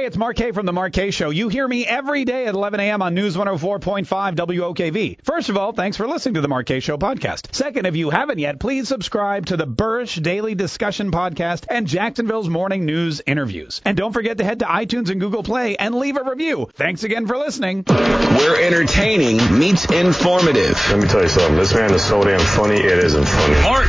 Hey, it's Mark Kaye from the Mark Kaye Show. You hear me every day at 11 a.m. on News 104.5 WOKV. First of all, thanks for listening to the Mark Kaye Show podcast. Second, if you haven't yet, please subscribe to the Burrish Daily Discussion podcast and Jacksonville's Morning News interviews. And don't forget to head to iTunes and Google Play and leave a review. Thanks again for listening. We're entertaining meets informative. Let me tell you something. This man is so damn funny, it isn't funny. Mark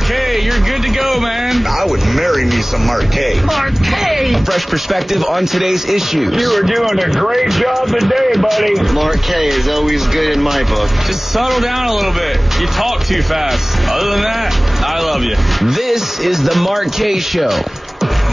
Kaye, you're good to go, man. I would marry me some Mark Kaye. Mark Kaye. A fresh perspective on today's issues. You are doing a great job today, buddy. Mark Kaye is always good in my book. Just settle down a little bit. You talk too fast. Other than that, I love you. This is the Mark Kaye Show.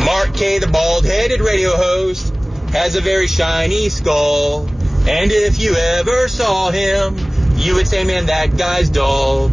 Mark Kaye, the bald-headed radio host, has a very shiny skull. And if you ever saw him, you would say, man, that guy's dull.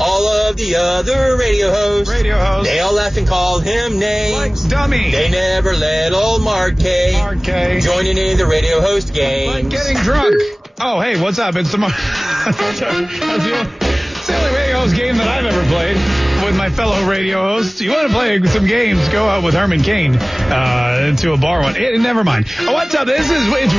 All of the other radio hosts, Radio host. they all laugh and call him names. Like dummy. They never let old Mark Kaye, Mark Kaye. join in any of the radio host games. Like getting drunk. Oh, hey, what's up? It's the Mark. It's the only radio host game that I've ever played with my fellow radio hosts. You want to play some games? Go out with Herman Cain uh, to a bar one. Eh, never mind. Oh, what's up? This is it's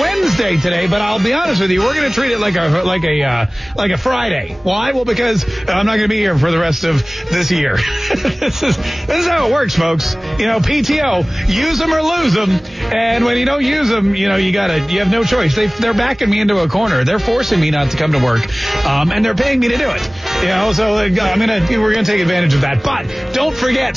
Wednesday today, but I'll be honest with you, we're going to treat it like a like a uh, like a Friday. Why? Well, because I'm not going to be here for the rest of this year. this is this is how it works, folks. You know, PTO, use them or lose them, and when you don't use them, you know you gotta you have no choice. They they're backing me into a corner. They're forcing me not to come to work, um, and they're paying me to do it. You know, so uh, I'm gonna we're gonna take advantage of that. But don't forget,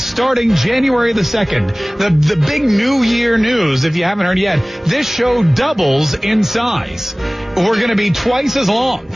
starting January the second, the the big New Year news. If you haven't heard yet, this show doubles in size. We're gonna be twice as long.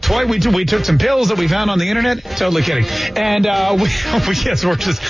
Twice we we took some pills that we found on the internet. Totally kidding. And uh, we, yes, we're just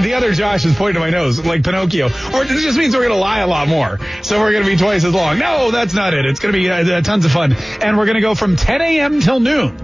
the other Josh is pointing to my nose like Pinocchio. Or it just means we're gonna lie a lot more. So we're gonna be twice as long. No, that's not it. It's gonna be uh, tons of fun, and we're gonna go from 10 a.m. till noon.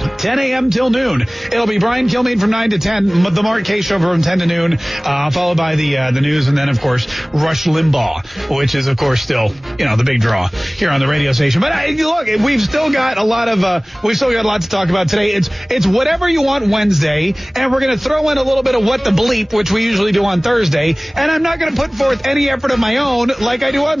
10 a.m. till noon. It'll be Brian Kilmeade from 9 to 10, the Mark Kaye show from 10 to noon, uh, followed by the uh, the news, and then, of course, Rush Limbaugh, which is, of course, still, you know, the big draw here on the radio station. But I, look, we've still got a lot of, uh, we've still got a lot to talk about today. It's, it's whatever you want Wednesday, and we're going to throw in a little bit of what the bleep, which we usually do on Thursday, and I'm not going to put forth any effort of my own like I do on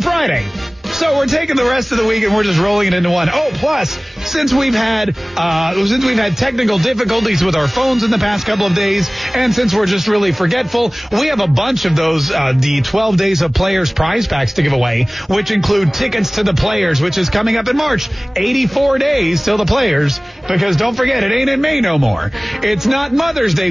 Friday. So we're taking the rest of the week and we're just rolling it into one. Oh, plus, since we've had uh, since we've had technical difficulties with our phones in the past couple of days, and since we're just really forgetful, we have a bunch of those uh, the 12 days of players prize packs to give away, which include tickets to the players, which is coming up in March. 84 days till the players, because don't forget, it ain't in May no more. It's not Mother's Day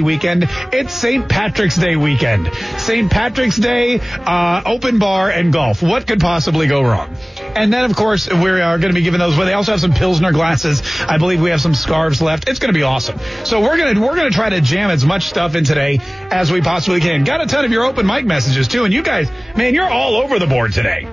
weekend. It's St. Patrick's Day weekend. St. Patrick's Day, uh, open bar and golf. What could possibly go wrong? And then, of course, we are going to be giving those away. They also have some Pilsner glasses. I believe we have some scarves left. It's going to be awesome. So we're going to we're going to try to jam as much stuff in today as we possibly can. Got a ton of your open mic messages too, and you guys, man, you're all over the board today.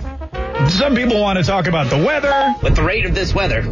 Some people want to talk about the weather. With the rate of this weather,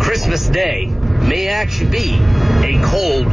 Christmas Day may actually be a cold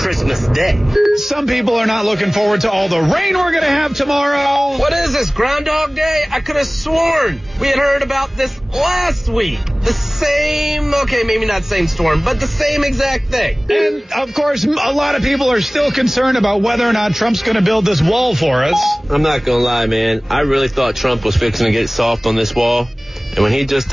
Christmas Day. Some people are not looking forward to all the rain we're going to have tomorrow. What is this, Groundhog Day? I could have sworn we had heard about this last week. The same, okay, maybe not same storm, but the same exact thing. And of course, a lot of people are still concerned about whether or not Trump's going to build this wall for us. I'm not gonna lie, man. I really thought Trump was fixing to get soft on this wall, and when he just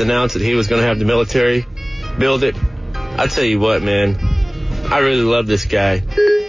announced that he was gonna have the military build it, I tell you what, man. I really love this guy.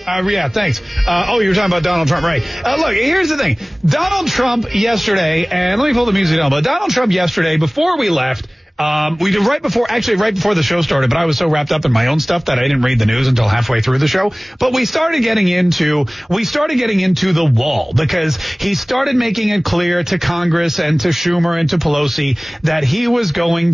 Uh, yeah, thanks. Uh, oh, you were talking about Donald Trump, right? Uh, look, here's the thing. Donald Trump yesterday, and let me pull the music down, but Donald Trump yesterday, before we left, um, we did right before, actually right before the show started, but I was so wrapped up in my own stuff that I didn't read the news until halfway through the show. But we started getting into, we started getting into the wall because he started making it clear to Congress and to Schumer and to Pelosi that he was going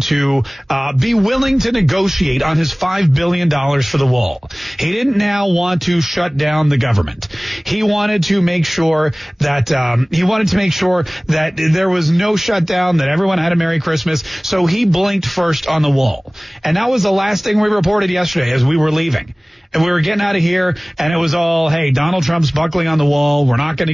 to uh, be willing to negotiate on his five billion dollars for the wall. He didn't now want to shut down the government. He wanted to make sure that um, he wanted to make sure that there was no shutdown, that everyone had a Merry Christmas. So he blinked first on the wall. And that was the last thing we reported yesterday as we were leaving. And we were getting out of here and it was all, hey, Donald Trump's buckling on the wall. We're not going to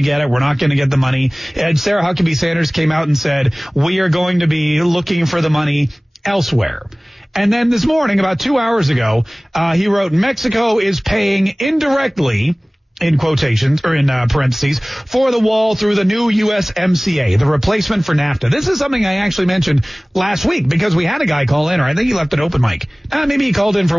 get it. We're not going to get the money. And Sarah Huckabee Sanders came out and said, we are going to be looking for the money elsewhere. And then this morning, about two hours ago, uh, he wrote, Mexico is paying indirectly in quotations or in uh, parentheses for the wall through the new USMCA, the replacement for NAFTA. This is something I actually mentioned last week because we had a guy call in, or I think he left an open mic. Uh, maybe he called in for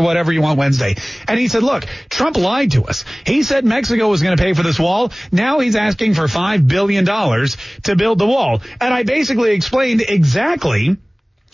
whatever you want Wednesday, and he said, "Look, Trump lied to us. He said Mexico was going to pay for this wall. Now he's asking for five billion dollars to build the wall." And I basically explained exactly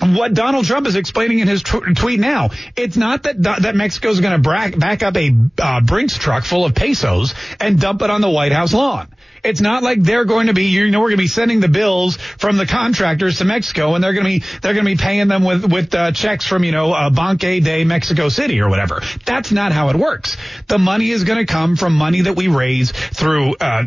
what Donald Trump is explaining in his tw- tweet now. It's not that that Mexico is going to back up a uh, Brinks truck full of pesos and dump it on the White House lawn. It's not like they're going to be, you know, we're going to be sending the bills from the contractors to Mexico and they're going to be, they're going to be paying them with, with uh, checks from, you know, uh, Banque de Mexico City or whatever. That's not how it works. The money is going to come from money that we raise through, uh,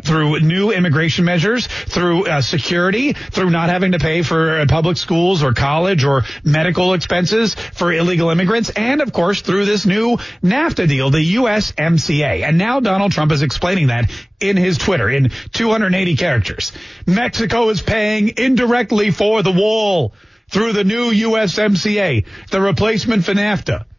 through new immigration measures, through uh, security, through not having to pay for uh, public schools or college or medical expenses for illegal immigrants, and of course through this new NAFTA deal, the USMCA. And now Donald Trump is explaining that in his Twitter in 280 characters. Mexico is paying indirectly for the wall through the new USMCA, the replacement for NAFTA.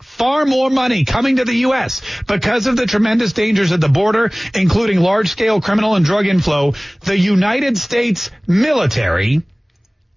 Far more money coming to the U.S. because of the tremendous dangers at the border, including large scale criminal and drug inflow. The United States military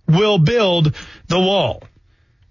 will build the wall.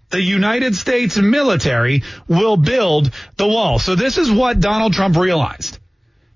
The United States military will build the wall. So this is what Donald Trump realized.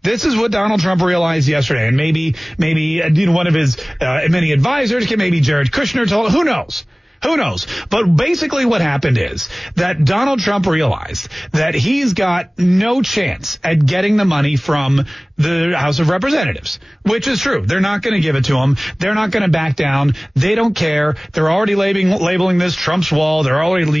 This is what Donald Trump realized yesterday, and maybe, maybe you know, one of his uh, many advisors, can maybe Jared Kushner told. Who knows? Who knows? But basically what happened is that Donald Trump realized that he's got no chance at getting the money from the House of Representatives, which is true. They're not going to give it to him. They're not going to back down. They don't care. They're already labeling, labeling this Trump's wall. They're already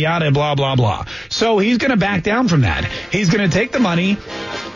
yada, blah, blah, blah. So he's going to back down from that. He's going to take the money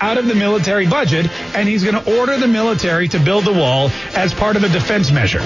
out of the military budget and he's going to order the military to build the wall as part of a defense measure.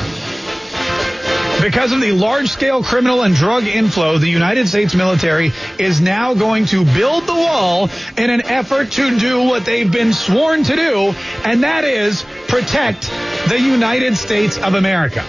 Because of the large scale criminal and drug inflow, the United States military is now going to build the wall in an effort to do what they've been sworn to do, and that is protect the United States of America.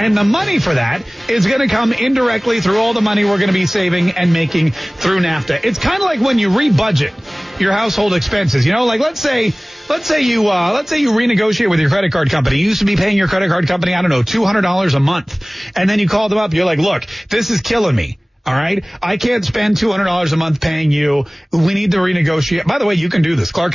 And the money for that is going to come indirectly through all the money we're going to be saving and making through NAFTA. It's kind of like when you rebudget your household expenses. You know, like let's say let's say you uh, let's say you renegotiate with your credit card company. You used to be paying your credit card company, I don't know, two hundred dollars a month, and then you call them up. You're like, look, this is killing me. All right. I can't spend $200 a month paying you. We need to renegotiate. By the way, you can do this. Clark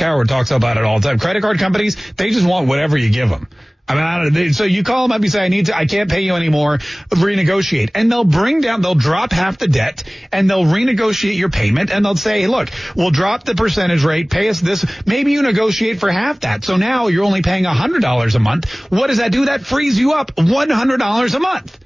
Howard talks about it all the time. Credit card companies, they just want whatever you give them. I mean, I don't, so you call them up, you say, I need to, I can't pay you anymore, renegotiate. And they'll bring down, they'll drop half the debt and they'll renegotiate your payment and they'll say, look, we'll drop the percentage rate, pay us this. Maybe you negotiate for half that. So now you're only paying $100 a month. What does that do? That frees you up $100 a month.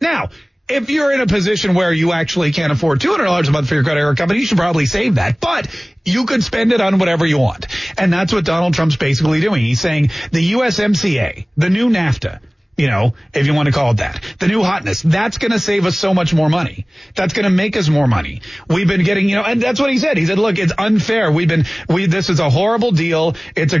Now, if you're in a position where you actually can't afford $200 a month for your credit card company, you should probably save that. But you could spend it on whatever you want. And that's what Donald Trump's basically doing. He's saying the USMCA, the new NAFTA, you know, if you want to call it that. The new hotness, that's going to save us so much more money. That's going to make us more money. We've been getting, you know, and that's what he said. He said, look, it's unfair. We've been, we, this is a horrible deal. It's a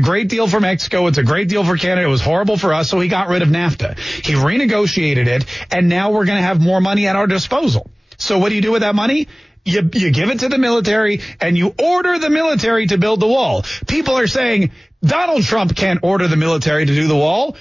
great deal for Mexico. It's a great deal for Canada. It was horrible for us. So he got rid of NAFTA. He renegotiated it and now we're going to have more money at our disposal. So what do you do with that money? You, you give it to the military and you order the military to build the wall. People are saying Donald Trump can't order the military to do the wall.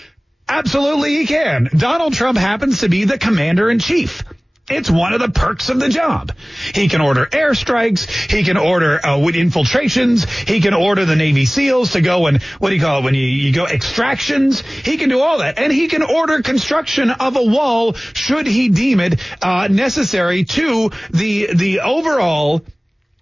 Absolutely he can. Donald Trump happens to be the commander in chief. It's one of the perks of the job. He can order airstrikes. He can order uh, infiltrations. He can order the Navy SEALs to go and what do you call it when you, you go extractions? He can do all that, and he can order construction of a wall should he deem it uh, necessary to the the overall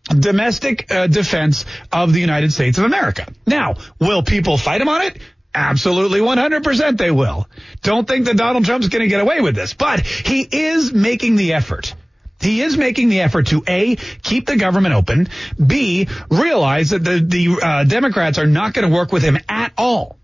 domestic uh, defense of the United States of America. Now, will people fight him on it? Absolutely 100% they will. Don't think that Donald Trump's going to get away with this, but he is making the effort. He is making the effort to A, keep the government open, B, realize that the, the uh, Democrats are not going to work with him at all.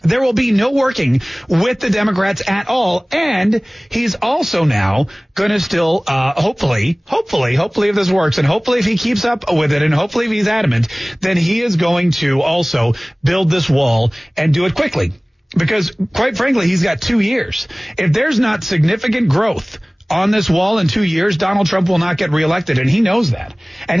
There will be no working with the Democrats at all. And he's also now going to still, uh, hopefully, hopefully, hopefully if this works and hopefully if he keeps up with it and hopefully if he's adamant, then he is going to also build this wall and do it quickly. Because quite frankly, he's got two years. If there's not significant growth on this wall in two years, Donald Trump will not get reelected, and he knows that, and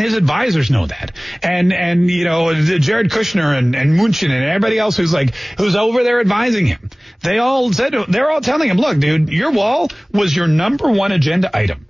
his advisors know that, and and you know Jared Kushner and and Mnuchin and everybody else who's like who's over there advising him, they all said they're all telling him, look, dude, your wall was your number one agenda item.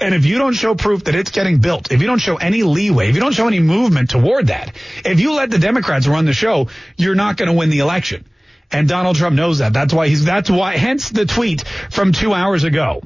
And if you don't show proof that it's getting built, if you don't show any leeway, if you don't show any movement toward that, if you let the Democrats run the show, you're not going to win the election. And Donald Trump knows that. That's why he's, that's why, hence the tweet from two hours ago.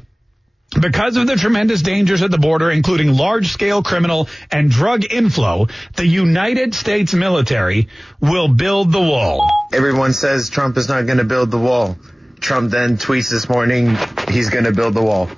Because of the tremendous dangers at the border, including large scale criminal and drug inflow, the United States military will build the wall. Everyone says Trump is not going to build the wall. Trump then tweets this morning he's going to build the wall.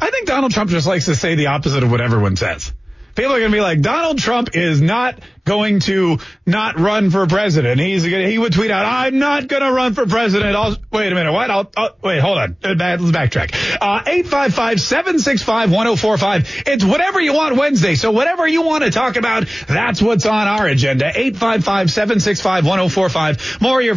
I think Donald Trump just likes to say the opposite of what everyone says. People are going to be like, Donald Trump is not going to not run for president. He's gonna, he would tweet out, I'm not going to run for president. I'll, wait a minute. What? I'll, I'll wait, hold on. Uh, let's backtrack. Uh, 855-765-1045. It's whatever you want Wednesday. So whatever you want to talk about, that's what's on our agenda. 855-765-1045. More of your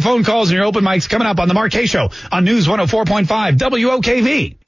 phone calls and your open mics coming up on the Mark Kaye Show on News 104.5 WOKV. drive me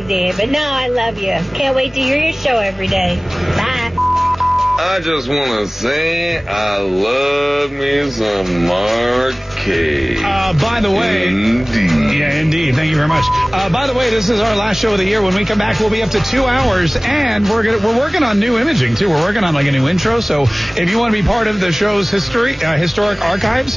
crazy, but now I love you. Can't wait to hear your show every day. Bye. I just want to say I love me some Mark Uh, by the way, indeed. Yeah, indeed. Thank you very much. Uh, by the way, this is our last show of the year. When we come back, we'll be up to two hours, and we're gonna, we're working on new imaging too. We're working on like a new intro. So if you want to be part of the show's history, uh, historic archives,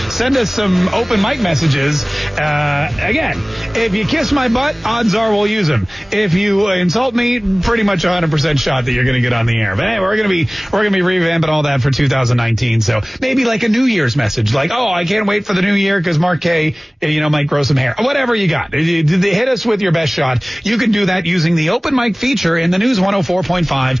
send us some open mic messages. Uh, again, if you kiss my butt, odds are we'll use them. If you insult me, pretty much 100% shot that you're going to get on the air. But hey, we're going to be we're going to be revamping all that for 2019. So maybe like a New Year's message, like, oh, I can't wait for the new year because Mark Kaye, eh, you know, might grow some hair. Whatever you got. Eh, eh, hit us with your best shot. You can do that using the open mic feature in the News 104.5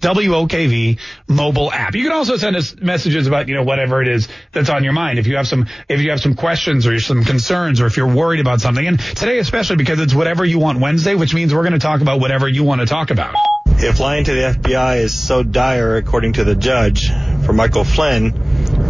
WOKV mobile app. You can also send us messages about, you know, whatever it is that's on your mind. If you have some, if you have some questions or some concerns or if you're worried about something. And today, especially because it's whatever you want Wednesday, which means we're going to talk about whatever you want to talk about. If lying to the FBI is so dire, according to the judge, for Michael Flynn,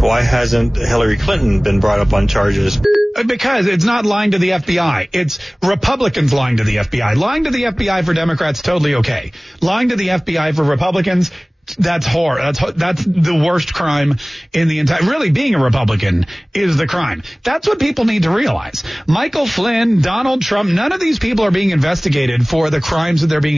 why hasn't Hillary Clinton been brought up on charges? Because it's not lying to the FBI. It's Republicans lying to the FBI. Lying to the FBI for Democrats, totally okay. Lying to the FBI for Republicans, that's horror. That's that's the worst crime in the entire. Really, being a Republican is the crime. That's what people need to realize. Michael Flynn, Donald Trump, none of these people are being investigated for the crimes that they're being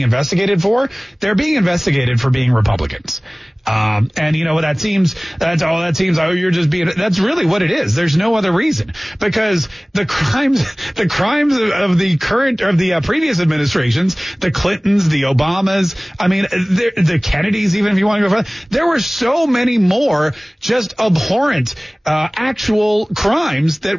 investigated for. They're being investigated for being Republicans. Um, and you know what that seems that's all that seems oh you're just being that's really what it is. There's no other reason because the crimes the crimes of, the current of the uh, previous administrations, the Clintons, the Obamas, I mean the Kennedys, even you want to go further, there were so many more just abhorrent uh, actual crimes that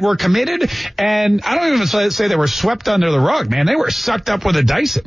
were committed, and I don't even say they were swept under the rug. Man, they were sucked up with a Dyson.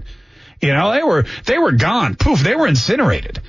You know, they were they were gone. Poof, they were incinerated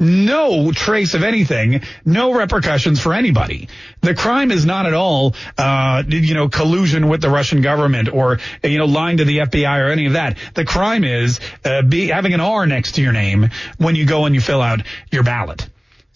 no trace of anything, no repercussions for anybody. The crime is not at all, uh, you know, collusion with the Russian government or, you know, lying to the FBI or any of that. The crime is uh, be, having an R next to your name when you go and you fill out your ballot.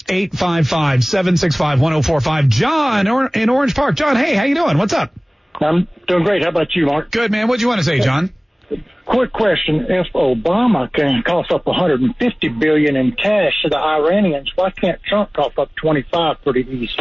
855-765-1045. John in Orange Park. John, hey, how you doing? What's up? I'm doing great. How about you, Mark? Good, man. What do you want to say, John? Quick question: If Obama can cough up 150 billion in cash to the Iranians, why can't Trump cough up 25 pretty easy?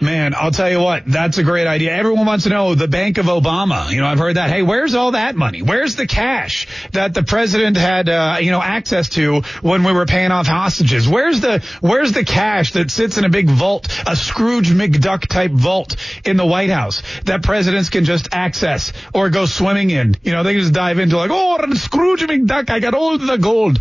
Man, I'll tell you what, that's a great idea. Everyone wants to know the Bank of Obama. You know, I've heard that. Hey, where's all that money? Where's the cash that the president had, uh, you know, access to when we were paying off hostages? Where's the, where's the cash that sits in a big vault, a Scrooge McDuck type vault in the White House that presidents can just access or go swimming in? You know, they can just dive into like, oh, Scrooge McDuck, I got all the gold.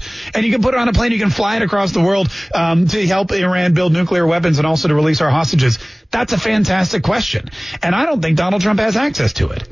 And you can put it on a plane, you can fly it across the world, um, to help Iran build nuclear weapons and also to release our hostages. That's a fantastic question. And I don't think Donald Trump has access to it.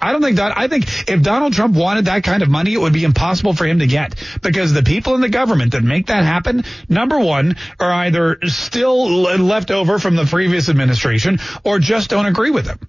I don't think that. I think if Donald Trump wanted that kind of money, it would be impossible for him to get because the people in the government that make that happen, number one, are either still left over from the previous administration or just don't agree with him.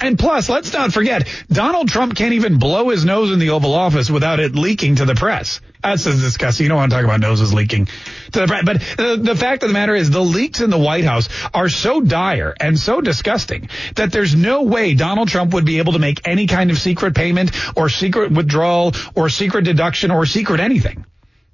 And plus, let's not forget, Donald Trump can't even blow his nose in the Oval Office without it leaking to the press. That's disgusting. You don't want to talk about noses leaking to the press. But the, the fact of the matter is the leaks in the White House are so dire and so disgusting that there's no way Donald Trump would be able to make any kind of secret payment or secret withdrawal or secret deduction or secret anything.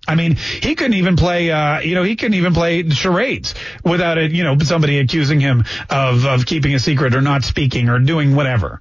I mean, he couldn't even play, uh, you know, he couldn't even play charades without it, you know, somebody accusing him of, of keeping a secret or not speaking or doing whatever.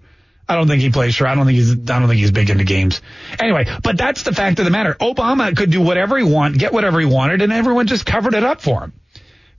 I don't think he plays sure. I don't think he's, I don't think he's big into games. Anyway, but that's the fact of the matter. Obama could do whatever he want, get whatever he wanted, and everyone just covered it up for him.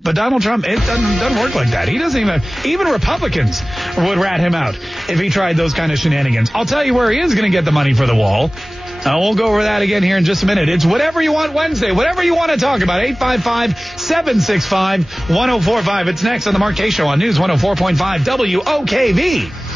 But Donald Trump, it doesn't, doesn't work like that. He doesn't even, even Republicans would rat him out if he tried those kind of shenanigans. I'll tell you where he is going to get the money for the wall. Uh, we'll go over that again here in just a minute. It's whatever you want Wednesday, whatever you want to talk about. 855-765-1045. It's next on the Mark Kaye Show on News 104.5 WOKV.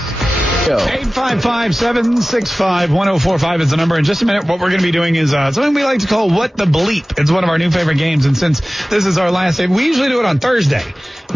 855-765-1045 is the number. In just a minute, what we're going to be doing is uh, something we like to call What the Bleep. It's one of our new favorite games, and since this is our last day, we usually do it on Thursday.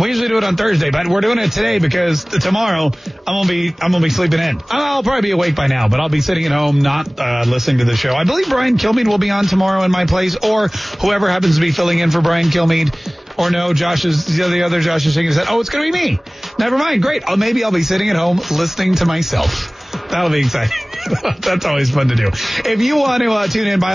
We usually do it on Thursday, but we're doing it today because tomorrow I'm gonna be I'm gonna be sleeping in. I'll probably be awake by now, but I'll be sitting at home not uh, listening to the show. I believe Brian Kilmeade will be on tomorrow in my place, or whoever happens to be filling in for Brian Kilmeade. Or no, Josh is the other, Josh is his head. Oh, it's going to be me. Never mind. Great. Oh, maybe I'll be sitting at home listening to myself. That'll be exciting. That's always fun to do. If you want to uh, tune in, by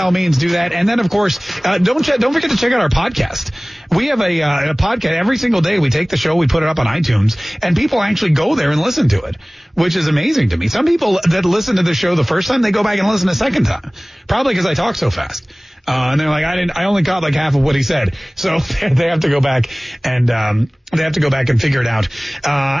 all means, do that. And then, of course, uh, don't ch- don't forget to check out our podcast. We have a, uh, a podcast every single day. We take the show, we put it up on iTunes, and people actually go there and listen to it, which is amazing to me. Some people that listen to the show the first time, they go back and listen a second time, probably because I talk so fast. Uh, and they're like, I didn't, I only caught like half of what he said. So they have to go back and, um, they have to go back and figure it out. Uh,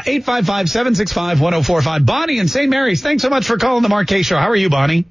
855-765-1045. Bonnie in St. Mary's, thanks so much for calling the Mark Kaye Show. How are you, Bonnie?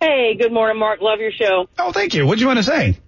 Hey, good morning, Mark. Love your show. Oh, thank you. What'd you want to say?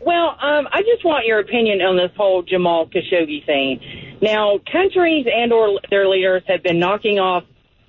Well, um, I just want your opinion on this whole Jamal Khashoggi thing. Now, countries and or their leaders have been knocking off,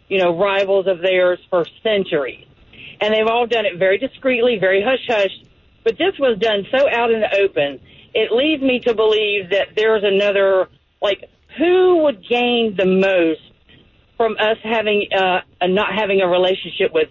you know, rivals of theirs for centuries. And they've all done it very discreetly, very hush-hush. But this was done so out in the open. It leads me to believe that there's another, like, who would gain the most from us having, uh, not having a relationship with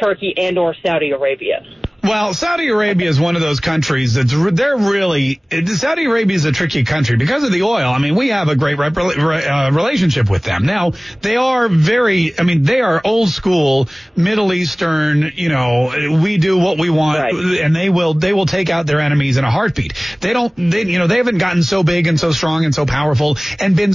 Turkey and or Saudi Arabia? Well, Saudi Arabia is one of those countries that's they're really Saudi Arabia is a tricky country because of the oil. I mean, we have a great rep, uh, relationship with them. Now, they are very I mean, they are old school Middle Eastern, you know, we do what we want right. and they will they will take out their enemies in a heartbeat. They don't they you know, they haven't gotten so big and so strong and so powerful and been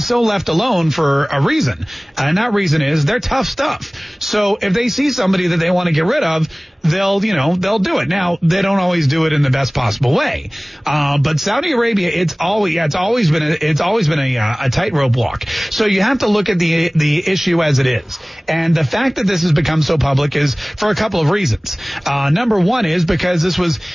so left alone for a reason. And that reason is they're tough stuff. So, if they see somebody that they want to get rid of, they'll, you know, they'll do it. Now, they don't always do it in the best possible way. Uh, but Saudi Arabia, it's always, yeah, it's always been a, it's always been a, uh, a tightrope walk. So you have to look at the, the issue as it is. And the fact that this has become so public is for a couple of reasons. Uh, number one is because this was,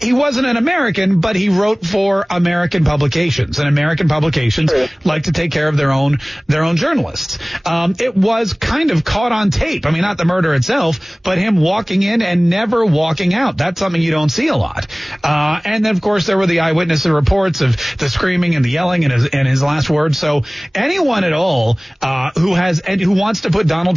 he wasn't an American, but he wrote for American publications and American publications like to take care of their own, their own journalists. Um, it was kind of caught on tape. I mean, not the murder itself, but him walking in and never never walking out. That's something you don't see a lot. Uh, and then, of course, there were the eyewitness reports of the screaming and the yelling and his, and his last words. So anyone at all uh, who has and who wants to put Donald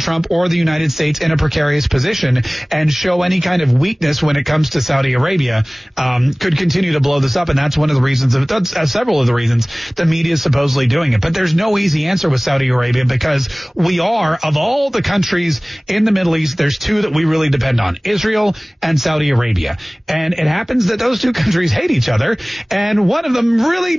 Trump or the United States in a precarious position and show any kind of weakness when it comes to Saudi Arabia um, could continue to blow this up. And that's one of the reasons of that's uh, several of the reasons the media is supposedly doing it. But there's no easy answer with Saudi Arabia because we are of all the countries in the Middle East, there's two that we really depend on: Israel and Saudi Arabia. And it happens that those two countries hate each other, and one of them really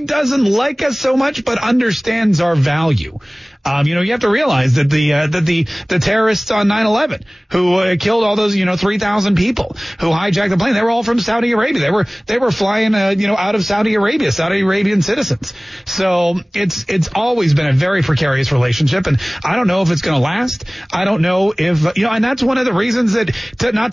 doesn't like us so much, but understands our value. Um, you know, you have to realize that the uh, that the the terrorists on 9/11 who uh, killed all those you know 3,000 people who hijacked the plane, they were all from Saudi Arabia. They were they were flying uh, you know out of Saudi Arabia, Saudi Arabian citizens. So it's it's always been a very precarious relationship, and I don't know if it's going to last. I don't know if you know, and that's one of the reasons that to, not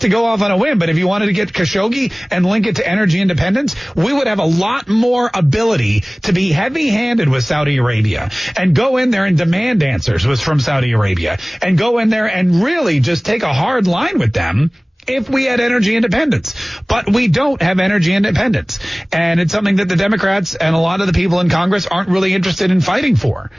to go off on a whim, but if you wanted to get Khashoggi and link it to energy independence, we would have a lot more ability to be heavy-handed with Saudi Arabia and go in there and demand demand answers was from Saudi Arabia and go in there and really just take a hard line with them if we had energy independence. But we don't have energy independence. And it's something that the Democrats and a lot of the people in Congress aren't really interested in fighting for.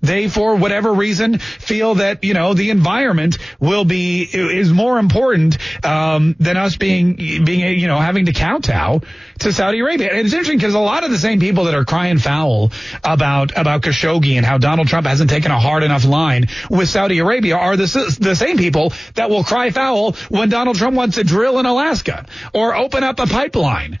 They, for whatever reason, feel that you know the environment will be is more important um, than us being being you know having to kowtow to Saudi Arabia. And it's interesting because a lot of the same people that are crying foul about about Khashoggi and how Donald Trump hasn't taken a hard enough line with Saudi Arabia are the the same people that will cry foul when Donald Trump wants to drill in Alaska or open up a pipeline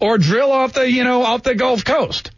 or drill off the you know off the Gulf Coast.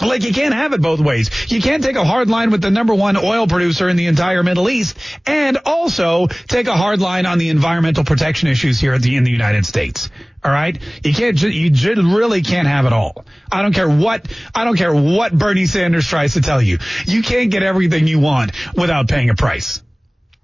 Like you can't have it both ways. You can't take a hard line with the number one oil producer in the entire Middle East and also take a hard line on the environmental protection issues here the, in the United States. All right. You can't, you really can't have it all. I don't care what, I don't care what Bernie Sanders tries to tell you. You can't get everything you want without paying a price.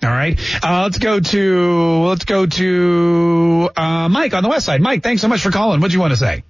All right. Uh, let's go to, let's go to, uh, Mike on the west side. Mike, thanks so much for calling. What do you want to say?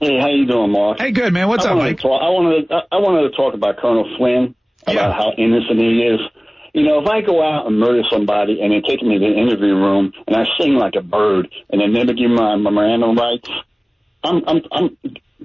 Hey, how you doing, Mark? Hey, good man. What's I up, Mike? talk- I wanted to, I wanted to talk about Colonel Flynn about how innocent he is. You know, if I go out and murder somebody and they take me to the interview room and I sing like a bird and they never give me my Miranda rights, I'm I'm I'm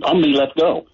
I'm be let go.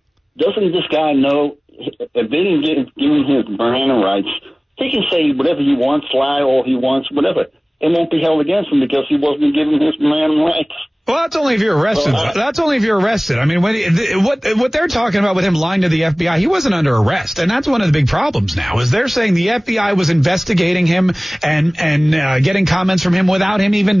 Doesn't this guy know if they didn't give, give him his Miranda rights, he can say whatever he wants, lie all he wants, whatever. It won't be held against him because he wasn't given his Miranda rights. Well, that's only if you're arrested. that's only if you're arrested. I mean, when, th- what what they're talking about with him lying to the FBI, he wasn't under arrest, and that's one of the big problems now. Is they're saying the FBI was investigating him and and uh, getting comments from him without him even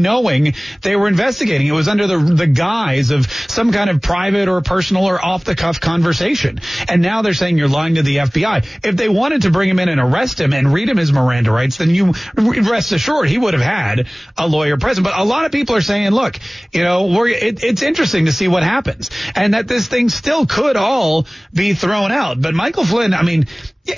knowing they were investigating. It was under the the guise of some kind of private or personal or off the cuff conversation, and now they're saying you're lying to the FBI. If they wanted to bring him in and arrest him and read him his Miranda rights, then you rest assured he would have had a lawyer present. But a lot of people are saying, look, you know, we're, it, it's interesting to see what happens, and that this thing still could all be thrown out. But Michael Flynn, I mean,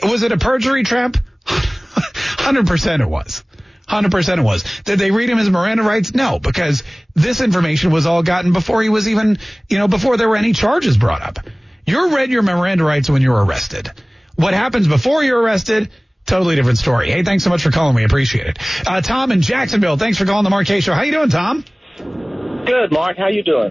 was it a perjury trap? Hundred percent, it was. Hundred percent, it was. Did they read him his Miranda rights? No, because this information was all gotten before he was even, you know, before there were any charges brought up. You're read your Miranda rights when you're arrested. What happens before you're arrested? Totally different story. Hey, thanks so much for calling. We appreciate it. Uh, Tom in Jacksonville, thanks for calling the Mark Kaye Show. How you doing, Tom? Good, Mark. How you doing?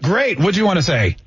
Great. What do you want to say?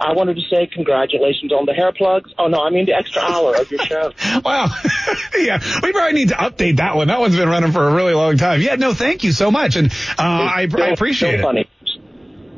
I wanted to say congratulations on the hair plugs. Oh no, I mean the extra hour of your show. wow. yeah, we probably need to update that one. That one's been running for a really long time. Yeah, no, thank you so much, and uh, I, Still- I appreciate still it. Funny.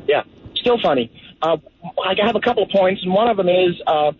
Yeah, still funny. Uh, I have a couple of points, and one of them is uh,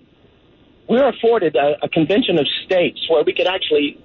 we're afforded a, a convention of states where we could actually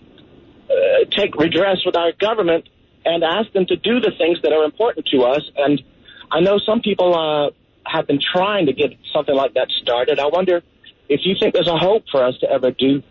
uh, take redress with our government and ask them to do the things that are important to us. And I know some people uh, have been trying to get something like that started. I wonder if you think there's a hope for us to ever do,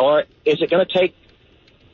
or is it going to take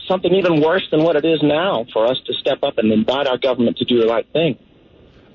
something even worse than what it is now for us to step up and invite our government to do the right thing?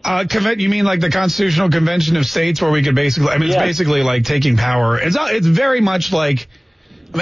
Uh, you mean like the Constitutional Convention of States, where we could basically? I mean, it's basically like taking power. It's not- it's very much like,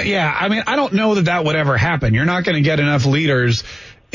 yeah. I mean, I don't know that that would ever happen. You're not going to get enough leaders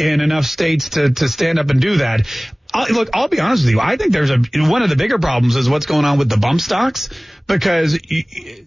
in enough states to to stand up and do that. i look, I'll be honest with you. I think there's a one of the bigger problems is what's going on with the bump stocks because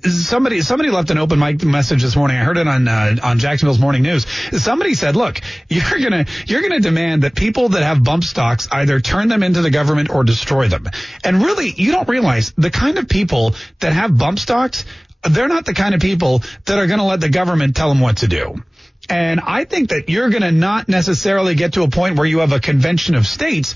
somebody somebody left an open mic message this morning. I heard it on uh, on Jacksonville's Morning News. Somebody said, "Look, you're gonna you're gonna demand that people that have bump stocks either turn them into the government or destroy them." And really, you don't realize the kind of people that have bump stocks. They're not the kind of people that are going to let the government tell them what to do. And I think that you're going to not necessarily get to a point where you have a convention of states.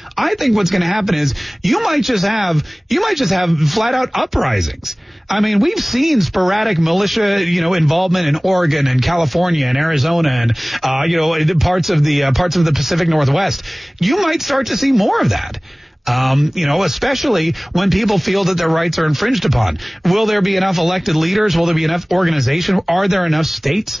I think what's going to happen is you might just have, you might just have flat out uprisings. I mean, we've seen sporadic militia, you know, involvement in Oregon and California and Arizona and, uh, you know, parts of the, uh, parts of the Pacific Northwest. You might start to see more of that. Um, you know, especially when people feel that their rights are infringed upon. Will there be enough elected leaders? Will there be enough organization? Are there enough states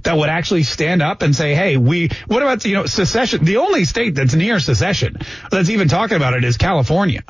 that would actually stand up and say, hey, we, what about, you know, secession? The only state that's near secession that's even talking about it is California.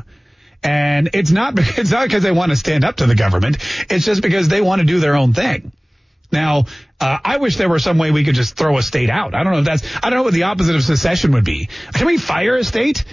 And it's not, it's not because they want to stand up to the government. It's just because they want to do their own thing. Now, uh, I wish there were some way we could just throw a state out. I don't know if that's, I don't know what the opposite of secession would be. Can we fire a state?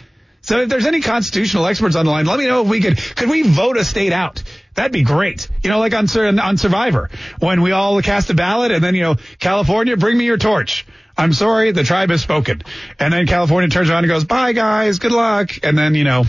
So if there's any constitutional experts on the line, let me know if we could, could we vote a state out? That'd be great. You know, like on, on Survivor, when we all cast a ballot and then, you know, California, bring me your torch. I'm sorry, the tribe has spoken. And then California turns around and goes, bye guys, good luck. And then, you know,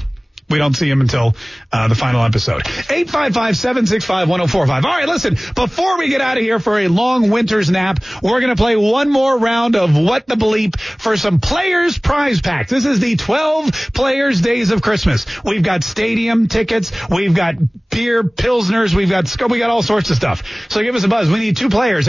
we don't see him until uh, the final episode. 855-765-1045. All right, listen, before we get out of here for a long winter's nap, we're going to play one more round of What the Bleep for some Players Prize Packs. This is the 12 Players Days of Christmas. We've got stadium tickets. We've got beer, pilsners. We've got, we got all sorts of stuff. So give us a buzz. We need two players.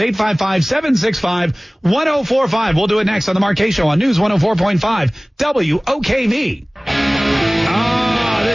855-765-1045. We'll do it next on the Mark Kaye Show on News 104.5 WOKV.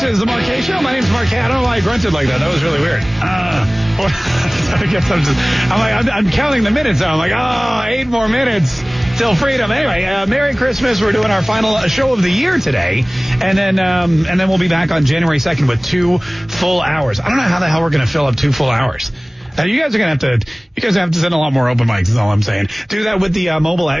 This is the Mark Kaye Show. My name's Mark Kaye. I don't know why I grunted like that. That was really weird. Uh, I guess I'm just, I'm like, I'm, I'm counting the minutes now. I'm like, oh, eight more minutes till freedom. Anyway, uh, Merry Christmas. We're doing our final show of the year today, and then um, and then we'll be back on January 2nd with two full hours. I don't know how the hell we're going to fill up two full hours. Uh, you guys are gonna have to. You guys have to send a lot more open mics. Is all I'm saying. Do that with the uh, mobile app.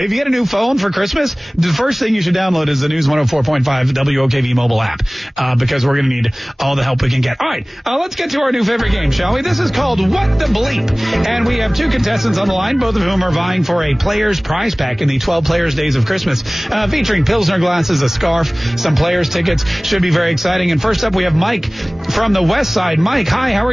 If you get a new phone for Christmas, the first thing you should download is the News 104.5 WOKV mobile app uh, because we're gonna need all the help we can get. All right, uh, let's get to our new favorite game, shall we? This is called What the Bleep, and we have two contestants on the line, both of whom are vying for a player's prize pack in the 12 Players Days of Christmas, uh, featuring Pilsner glasses, a scarf, some players tickets. Should be very exciting. And first up, we have Mike from the West Side. Mike, hi, how are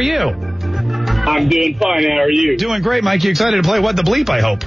you? I'm doing fine. How are you? Doing great, Mike. You excited to play What the Bleep, I hope?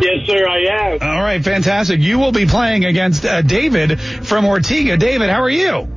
Yes, sir, I am. All right, fantastic. You will be playing against uh, David from Ortega. David, how are you?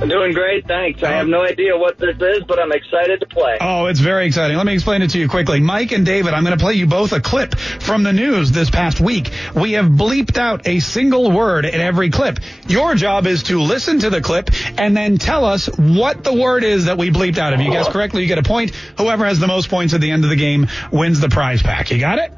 I'm doing great, thanks. I have no idea what this is, but I'm excited to play. Oh, it's very exciting. Let me explain it to you quickly. Mike and David, I'm going to play you both a clip from the news this past week. We have bleeped out a single word in every clip. Your job is to listen to the clip and then tell us what the word is that we bleeped out. If you guess correctly, you get a point. Whoever has the most points at the end of the game wins the prize pack. You got it?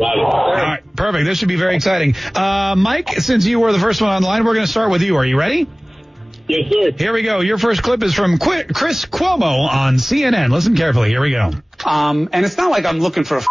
All right, perfect. This should be very exciting. Uh, Mike, since you were the first one online, we're going to start with you. Are you ready? Yes, sir. Here we go. Your first clip is from Qu- Chris Cuomo on CNN. Listen carefully. Here we go. Um, and it's not like I'm looking for a.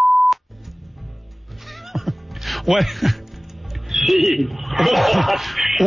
what?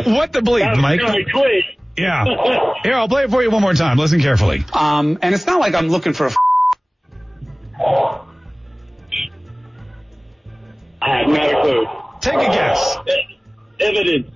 what the bleep, Mike? Yeah. Here, I'll play it for you one more time. Listen carefully. Um, and it's not like I'm looking for a. I have not a clue. Take a guess. Evidence.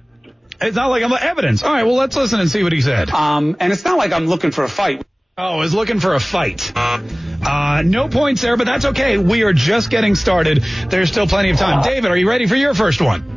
It's not like I'm evidence. All right, well, let's listen and see what he said. Um, and it's not like I'm looking for a fight. Oh, is looking for a fight. Uh, no points there, but that's okay. We are just getting started. There's still plenty of time. David, are you ready for your first one?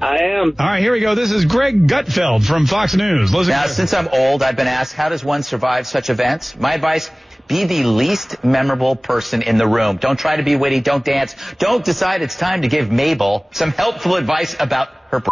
I am. All right, here we go. This is Greg Gutfeld from Fox News. Listen Now, carefully. since I'm old, I've been asked, how does one survive such events? My advice, be the least memorable person in the room. Don't try to be witty. Don't dance. Don't decide it's time to give Mabel some helpful advice about her.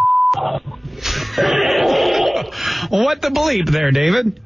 What the bleep there, David?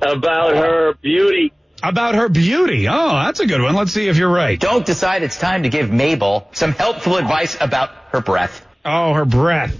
About her beauty. About her beauty. Oh, that's a good one. Let's see if you're right. Don't decide it's time to give Mabel some helpful advice about her breath. Oh, her breath.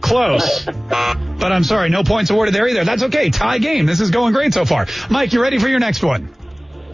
Close. but I'm sorry, no points awarded there either. That's okay. Tie game. This is going great so far. Mike, you ready for your next one?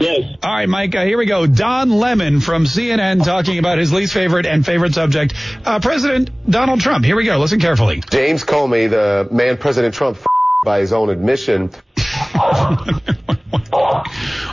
Yes. All right, Mike, uh, here we go. Don Lemon from CNN talking about his least favorite and favorite subject, uh, President Donald Trump. Here we go. Listen carefully. James Comey, the man President Trump by his own admission.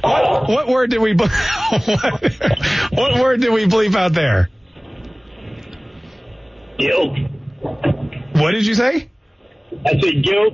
What, what word did we ble- what, what word did we bleep out there? Guilt. What did you say? I said guilt.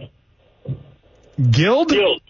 Guild? Guilt.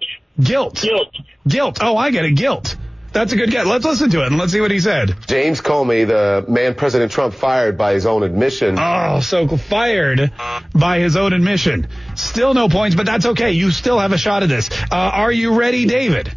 Guilt. Guilt. Guilt. Oh, I get it. Guilt. That's a good guess. Let's listen to it and let's see what he said. James Comey, the man President Trump fired by his own admission. Oh, so fired by his own admission. Still no points, but that's okay. You still have a shot at this. Uh, are you ready, David?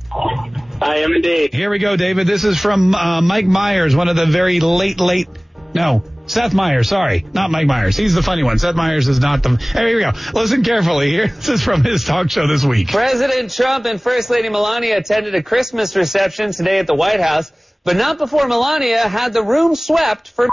I am indeed. Here we go, David. This is from uh, Mike Myers, one of the very late, late. No, Seth Meyers. Sorry, not Mike Myers. He's the funny one. Seth Meyers is not the. Hey, here we go. Listen carefully. Here, this is from his talk show this week. President Trump and First Lady Melania attended a Christmas reception today at the White House, but not before Melania had the room swept for.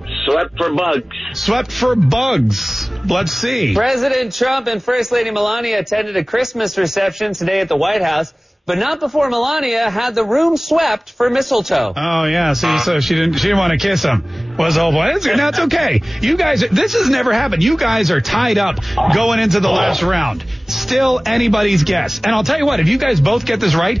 Swept for bugs. Swept for bugs. Let's see. President Trump and First Lady Melania attended a Christmas reception today at the White House, but not before Melania had the room swept for mistletoe. Oh yeah, see, so she didn't she didn't want to kiss him. Was the whole point? That's, that's okay. You guys, this has never happened. You guys are tied up going into the last round. Still anybody's guess. And I'll tell you what, if you guys both get this right,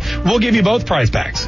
we'll give you both prize packs.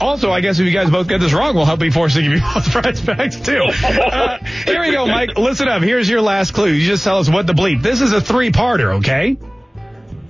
Also, I guess if you guys both get this wrong, we'll help be forced to give you both prize packs too. Uh, here we go, Mike. Listen up. Here's your last clue. You just tell us what the bleep. This is a three-parter, okay?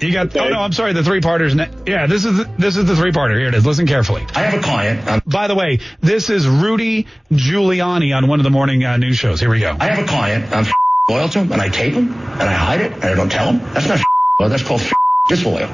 You got. Oh no, I'm sorry. The three-parters. Ne- yeah, this is the, this is the three-parter. Here it is. Listen carefully. I have a client. Um, By the way, this is Rudy Giuliani on one of the morning uh, news shows. Here we go. I have a client. I'm loyal to him, and I tape him, and I hide it, and I don't tell him. That's not well. That's called disloyal.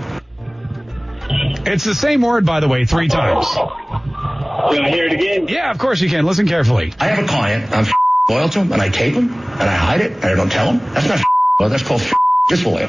It's the same word, by the way, three times. Can I hear it again? Yeah, of course you can. Listen carefully. I have a client. I'm loyal to him, and I tape him, and I hide it, and I don't tell him. That's not well. That's called disloyal.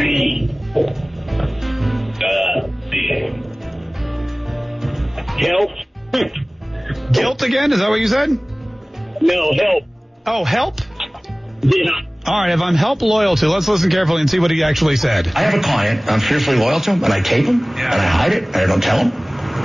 Uh, help. Guilt again? Is that what you said? No, help. Oh, help? Yeah. All right, if I'm help loyal to, let's listen carefully and see what he actually said. I have a client. I'm fiercely loyal to him, and I tape him, and I hide it, and I don't tell him.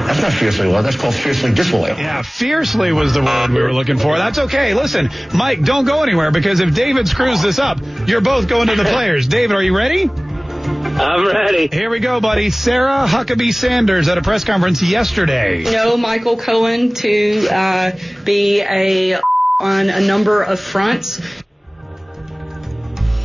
That's not fiercely loyal. That's called fiercely disloyal. Yeah, fiercely was the word we were looking for. That's okay. Listen, Mike, don't go anywhere because if David screws this up, you're both going to the players. David, are you ready? I'm ready. Here we go, buddy. Sarah Huckabee Sanders at a press conference yesterday. know Michael Cohen to uh, be a on a number of fronts.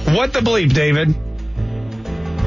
What the bleep, David?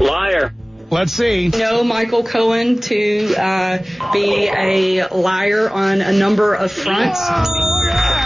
Liar. Let's see. know Michael Cohen to uh, be a liar on a number of fronts.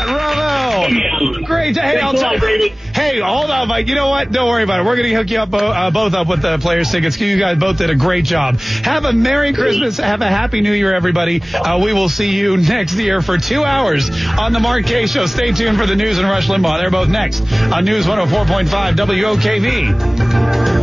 Bravo! Great. Hey, I'll tell Hey, hold on, Mike. You know what? Don't worry about it. We're going to hook you up uh, both up with the players' tickets. You guys both did a great job. Have a Merry Christmas. Have a Happy New Year, everybody. Uh, we will see you next year for two hours on the Mark Kaye Show. Stay tuned for the news and Rush Limbaugh. They're both next on News 104.5 WOKV.